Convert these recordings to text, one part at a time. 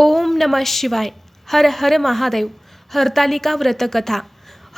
ओम नमः शिवाय. हर हर महादेव. हरतालिका व्रतकथा.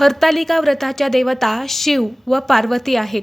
हरतालिका व्रताच्या देवता शिव व पार्वती आहेत.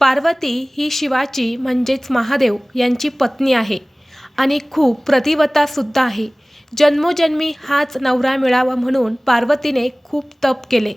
पार्वती ही शिवाची म्हणजेच महादेव यांची पत्नी आहे आणि खूप प्रतिवतासुद्धा आहे. जन्मोजन्मी हाच नवरा मिळावा म्हणून पार्वतीने खूप तप केले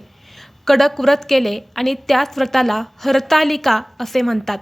कडक व्रत केले आणि त्याच व्रताला हरतालिका असे म्हणतात.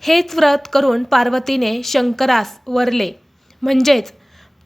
हेच व्रत करून पार्वतीने शंकरास वरले. म्हणजेच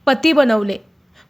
पती बनवले.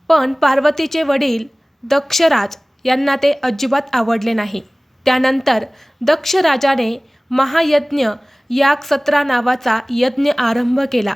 पण पार्वतीचे वडील दक्षराज यांना ते अजिबात आवडले नाही. त्यानंतर दक्षराजाने महायज्ञ याग सत्रा नावाचा यज्ञ आरंभ केला.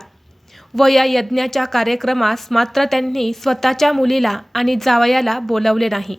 व या यज्ञाच्या कार्यक्रमास मात्र त्यांनी स्वतःच्या मुलीला आणि जावयाला बोलवले नाही.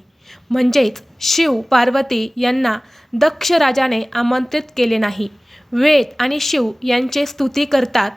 म्हणजेच शिव पार्वती यांना दक्ष राजाने आमंत्रित केले नाही. वेद आणि शिव यांचे स्तुती करतात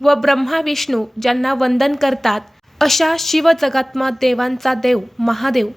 व ब्रह्मा विष्णू ज्यांना वंदन करतात अशा शिवजगात्मा देवांचा देव महादेव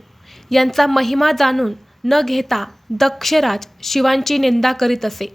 यांचा महिमा जाणून न घेता दक्षराज शिवांची निंदा करीत असे.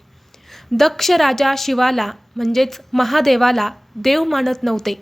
दक्ष राजा शिवाला म्हणजेच महादेवाला देव मानत नव्हते.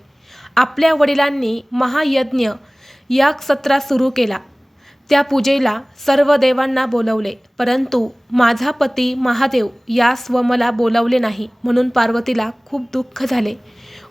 आपल्या वडिलांनी महायज्ञ याग सत्रा सुरू केला. त्या पूजेला सर्व देवांना बोलवले परंतु माझा पती महादेव यास व मला बोलवले नाही म्हणून पार्वतीला खूप दुःख झाले.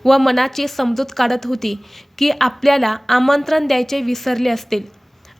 व मनाची समजूत काढत होती की आपल्याला आमंत्रण द्यायचे विसरले असतील.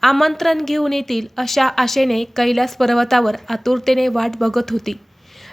आमंत्रण घेऊन येतील अशा आशेने कैलास पर्वतावर आतुरतेने वाट बघत होती.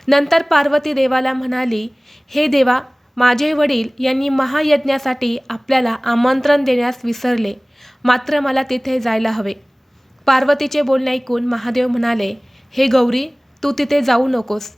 नंतर पार्वती देवाला म्हणाली हे देवा माझे वडील यांनी महायज्ञासाठी आपल्याला आमंत्रण देण्यास विसरले. मात्र मला तिथे जायला हवे. पार्वतीचे बोलणे ऐकून महादेव म्हणाले हे गौरी तू तिथे जाऊ नकोस.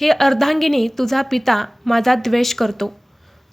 हे अर्धांगिनी तुझा पिता माझा द्वेष करतो.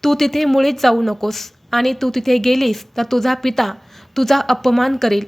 तू तिथे मुळीच जाऊ नकोस आणि तू तिथे गेलीस तर तुझा पिता तुझा अपमान करील.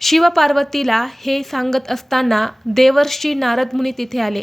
शिवपार्वतीला हे सांगत असताना देवर्षी नारद मुनी तिथे आले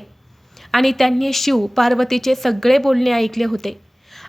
आणि त्यांनी शिव पार्वतीचे सगळे बोलणे ऐकले होते.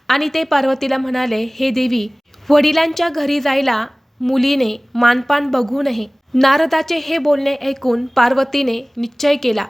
आणि ते पार्वतीला म्हणाले हे देवी वडिलांच्या घरी जायला मुलीने मानपान बघू नये. नारदाचे हे बोलणे ऐकून पार्वतीने निश्चय केला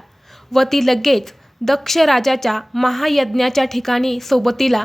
व ती लगेच दक्ष राजाच्या महायज्ञाच्या ठिकाणी सोबतीला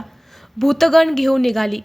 भूतगण घेऊन निघाली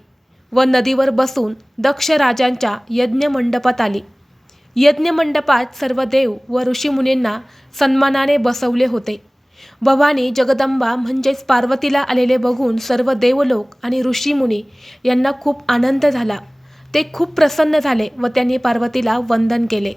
व नदीवर बसून दक्ष राजांच्या यज्ञमंडपात आली. यज्ञमंडपात सर्व देव व ऋषीमुनींना सन्मानाने बसवले होते. भवानी जगदंबा म्हणजेच पार्वतीला आलेले बघून सर्व देवलोक आणि ऋषीमुनी यांना खूप आनंद झाला. ते खूप प्रसन्न झाले व त्यांनी पार्वतीला वंदन केले.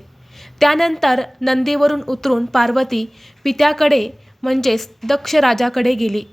त्यानंतर नंदीवरून उतरून पार्वती पित्याकडे म्हणजेच दक्ष राजाकडे गेली.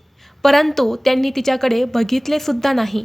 परंतु त्यांनी तिच्याकडे बघितले सुद्धा नाही.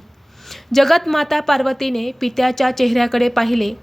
जगत माता पार्वतीने पित्याच्या चेहऱ्याकडे पाहिले.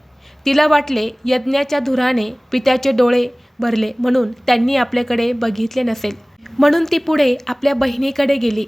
तिला वाटले यज्ञाच्या धुराने पित्याचे डोळे भरले म्हणून त्यांनी आपल्याकडे बघितले नसेल. म्हणून ती पुढे आपल्या बहिणीकडे गेली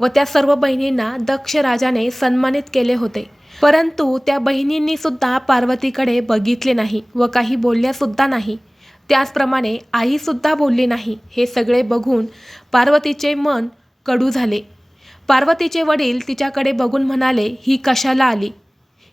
व त्या सर्व बहिणींना दक्ष राजाने सन्मानित केले होते. परंतु त्या बहिणींनी सुद्धा पार्वतीकडे बघितले नाही व काही बोलल्यासुद्धा नाही. त्याचप्रमाणे आईसुद्धा बोलली नाही हे सगळे बघून पार्वतीचे मन कडू झाले. पार्वतीचे वडील तिच्याकडे बघून म्हणाले ही कशाला आली?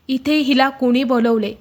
इथे हिला कोणी बोलवले?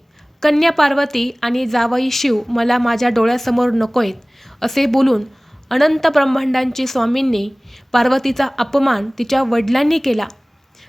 कन्या पार्वती आणि जावई शिव मला माझ्या डोळ्यासमोर नकोयत. असे बोलून अनंत ब्रह्मांडांची स्वामींनी पार्वतीचा अपमान तिच्या वडिलांनी केला.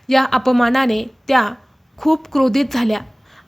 या अपमानाने त्या खूप क्रोधित झाल्या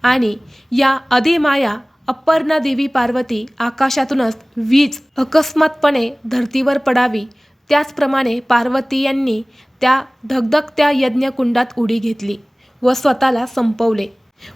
आणि या अधिमाया अपर्णा देवी पार्वती आकाशातूनच वीज अकस्मातपणे धर्तीवर पडावी त्याचप्रमाणे पार्वती यांनी त्या धगधगत्या यज्ञकुंडात उडी घेतली व स्वतःला संपवले.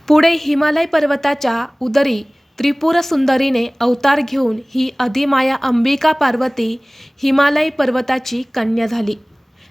पुढे हिमालय पर्वताच्या उदरी त्रिपुर सुंदरीने अवतार घेऊन ही अधिमाया अंबिका पार्वती हिमालय पर्वताची कन्या झाली.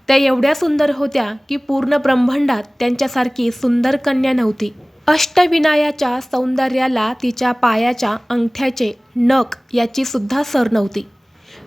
त्या एवढ्या सुंदर होत्या की पूर्ण ब्रह्मांडात त्यांच्यासारखी सुंदर कन्या नव्हती. अष्टविनायाच्या सौंदर्याला तिच्या पायाच्या अंगठ्याचे नख याची सुद्धा सर नव्हती.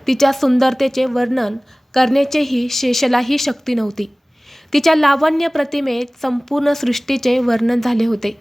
तिच्या सुंदरतेचे वर्णन करण्याचेही शेषलाही शक्ती नव्हती. तिच्या लावण्य प्रतिमेत संपूर्ण सृष्टीचे वर्णन झाले होते.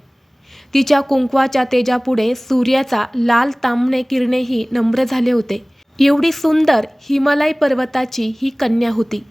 तिच्या कुंकवाच्या तेजापुढे सूर्याचा लाल तांबणे किरणेही नम्र झाले होते. एवढी सुंदर हिमालय पर्वताची ही कन्या होती.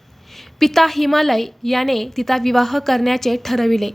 पिता हिमालय याने तिचा विवाह करण्याचे ठरविले.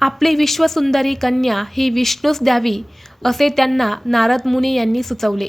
आपली विश्वसुंदरी कन्या ही विष्णूस द्यावी असे त्यांना नारद मुनी यांनी सुचवले.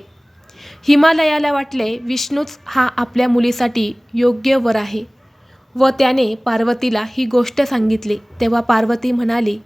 हिमालयाला वाटले विष्णूच हा आपल्या मुलीसाठी योग्य वर आहे. व त्याने पार्वतीला ही गोष्ट सांगितली. तेव्हा पार्वती म्हणाली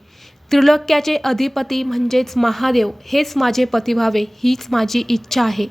त्रिलोक्याचे अधिपती म्हणजेच महादेव हेच माझे पती व्हावे हीच माझी इच्छा आहे.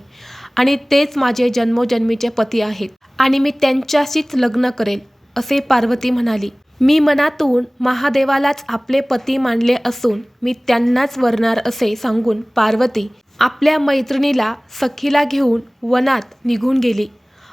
आणि तेच माझे जन्मोजन्मीचे पती आहेत. आणि मी त्यांच्याशीच लग्न करेल असे पार्वती म्हणाली. मी मनातून महादेवालाच आपले पती मानले असून मी त्यांनाच वरणार असे सांगून पार्वती आपल्या मैत्रिणीला सखीला घेऊन वनात निघून गेली.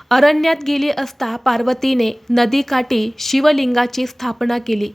अरण्यात गेली असता पार्वतीने नदीकाठी शिवलिंगाची स्थापना केली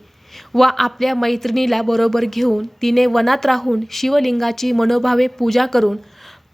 व आपल्या मैत्रिणीला बरोबर घेऊन तिने वनात राहून शिवलिंगाची मनोभावे पूजा करून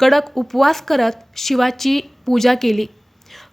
कडक उपवास करत शिवाची पूजा केली.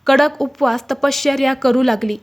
कडक उपवास तपश्चर्या करू लागली.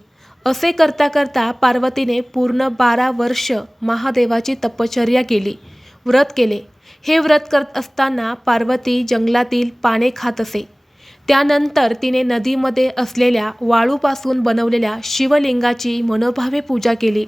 असे करता करता पार्वतीने पूर्ण बारा वर्ष महादेवाची तपश्चर्या केली व्रत केले. हे व्रत करत असताना पार्वती जंगलातील पाने खात असे. त्यानंतर तिने नदीमध्ये असलेल्या वाळूपासून बनवलेल्या शिवलिंगाची मनोभावे पूजा केली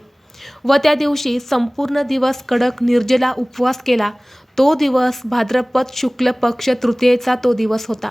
व त्या दिवशी संपूर्ण दिवस कडक निर्जला उपवास केला. तो दिवस भाद्रपद शुक्ल पक्ष तृतीयेचा तो दिवस होता.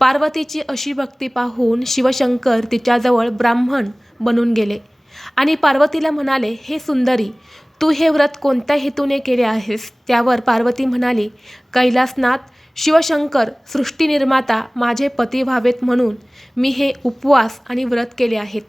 पार्वतीची अशी भक्ती पाहून शिवशंकर तिच्याजवळ ब्राह्मण बनून गेले. आणि पार्वतीला म्हणाले हे सुंदरी तू हे व्रत कोणत्या हेतूने केले आहेस? त्यावर पार्वती म्हणाली कैलासनाथ शिवशंकर सृष्टीनिर्माता माझे पती व्हावेत म्हणून मी हे उपवास आणि व्रत केले आहेत.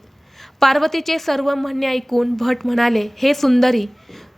पार्वतीचे सर्व म्हणणे ऐकून भट म्हणाले हे सुंदरी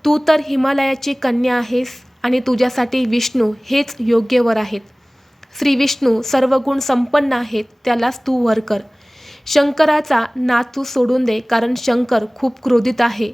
तू तर हिमालयाची कन्या आहेस आणि तुझ्यासाठी विष्णू हेच योग्य वर आहेत. श्री विष्णू सर्व गुण संपन्न आहेत त्यालाच तू वर कर. शंकराचा नाच तू सोडून दे कारण शंकर खूप क्रोधित आहे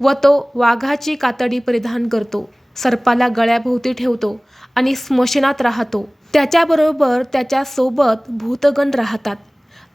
व तो वाघाची कातडी परिधान करतो. सर्पाला गळ्याभोवती ठेवतो आणि स्मशनात राहतो. त्याच्याबरोबर त्याच्यासोबत भूतगण राहतात.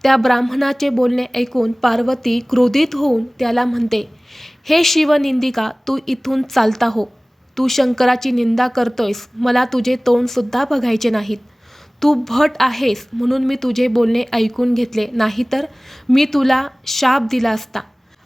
त्या ब्राह्मणाचे बोलणे ऐकून पार्वती क्रोधित होऊन त्याला म्हणते हे शिवनिंदिका तू इथून चालता हो. तू शंकराची निंदा करतोयस. मला तुझे तोंडसुद्धा बघायचे नाहीत. तू भट आहेस म्हणून मी तुझे बोलणे ऐकून घेतले. नाहीतर मी तुला शाप दिला असता.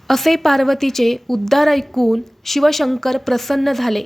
असे पार्वतीचे उद्गार ऐकून शिवशंकर प्रसन्न झाले.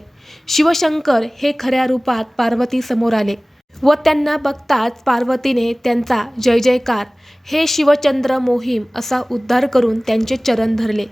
शिवशंकर हे खऱ्या रूपात पार्वतीसमोर आले व त्यांना बघताच पार्वतीने त्यांचा जय जयकार हे शिवचंद्र मोहीम असा उद्धार करून त्यांचे चरण धरले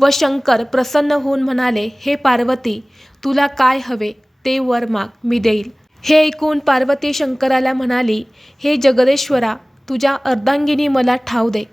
व शंकर प्रसन्न होऊन म्हणाले हे पार्वती तुला काय हवे? ते वर माग मी देईल. हे ऐकून पार्वती शंकराला म्हणाली हे जगदेश्वरा तुझ्या अर्धांगिनी मला ठाव दे.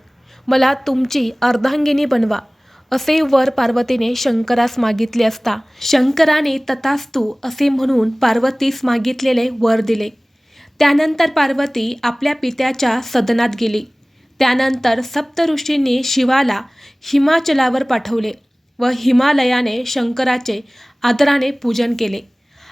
मला तुमची अर्धांगिनी बनवा. असे वर पार्वतीने शंकरास मागितले असता शंकराने तथास्तू असे म्हणून पार्वतीस मागितलेले वर दिले. त्यानंतर पार्वती आपल्या पित्याच्या सदनात गेली. त्यानंतर सप्तऋषींनी शिवाला हिमाचलावर पाठवले व हिमालयाने शंकराचे आदराने पूजन केले.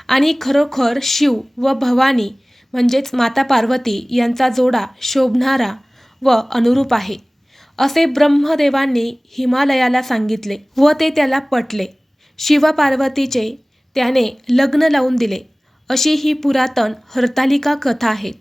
आणि खरोखर शिव व भवानी म्हणजेच माता पार्वती यांचा जोडा शोभणारा व अनुरूप आहे. असे ब्रह्मदेवांनी हिमालयाला सांगितले व ते त्याला पटले. शिवपार्वतीचे त्याने लग्न लावून दिले. अशी ही पुरातन हरतालिका कथा आहे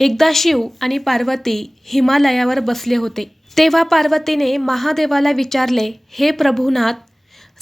एकदा शिव आणि पार्वती हिमालयावर बसले होते. तेव्हा पार्वतीने महादेवाला विचारले हे प्रभुनाथ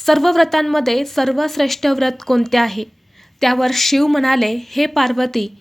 सर्व व्रतांमध्ये सर्वश्रेष्ठ व्रत कोणते आहे? त्यावर शिव म्हणाले हे पार्वती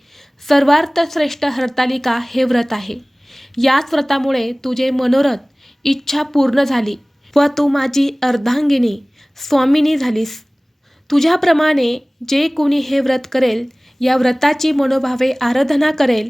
सर्वार्थ श्रेष्ठ हरतालिका हे व्रत आहे. याच व्रतामुळे तुझे मनोरथ इच्छा पूर्ण झाली व तू माझी अर्धांगिनी स्वामिनी झालीस. तुझ्याप्रमाणे जे कोणी हे व्रत करेल या व्रताची मनोभावे आराधना करेल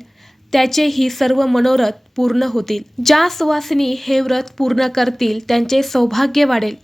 त्याचे ही सर्व मनोरथ पूर्ण होतील. ज्या सुवासिनी हे व्रत पूर्ण करतील त्यांचे सौभाग्य वाढेल.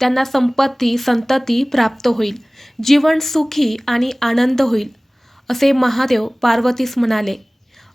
त्यांना संपत्ती संतती प्राप्त होईल. जीवन सुखी आणि आनंद होईल असे महादेव पार्वतीस म्हणाले.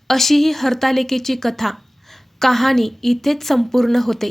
अशी ही हरतालिकेची कथा कहाणी इथेच संपूर्ण होते.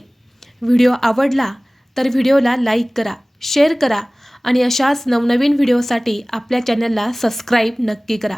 व्हिडिओ आवडला तर व्हिडिओला लाईक करा शेअर करा आणि अशाच नवनवीन व्हिडिओसाठी आपल्या चॅनलला सबस्क्राईब नक्की करा.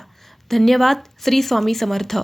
धन्यवाद. श्री स्वामी समर्थ.